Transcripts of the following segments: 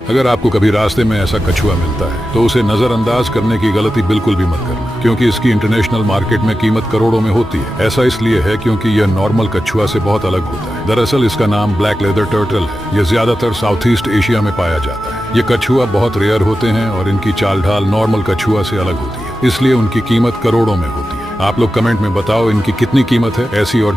अगर आपको कभी रास्ते में ऐसा कछुआ मिलता है तो उसे नजरअंदाज करने की गलती बिल्कुल भी मत करना, क्योंकि इसकी इंटरनेशनल मार्केट में कीमत करोड़ों में होती है। ऐसा इसलिए है क्योंकि यह नॉर्मल कछुआ से बहुत अलग होता है। दरअसल इसका नाम ब्लैक लेदर टर्टल है। यह ज़्यादातर साउथ ईस्ट एशिया में पाया जाता है। ये कछुआ बहुत रेयर होते हैं और इनकी चाल ढाल नॉर्मल कछुआ से अलग होती है। इसलिए उनकी कीमत करोड़ों में होती है। आप लोग कमेंट में बताओ इनकी कितनी कीमत है। ऐसी और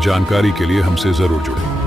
जानकारी के लिए हमसे ज़रूर जुड़े।